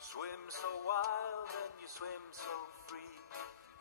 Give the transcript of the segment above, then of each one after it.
Swim so wild and you swim so free.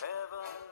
Heaven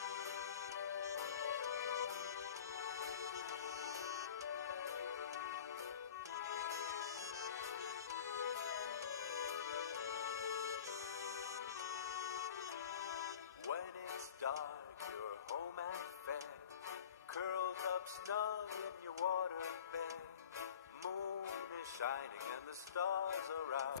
shining and the stars are out.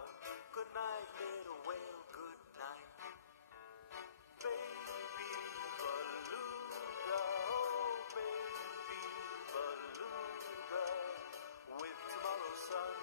Good night, little whale, good night. Baby beluga, oh baby beluga. With tomorrow's sun,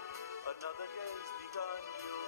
another day's begun. you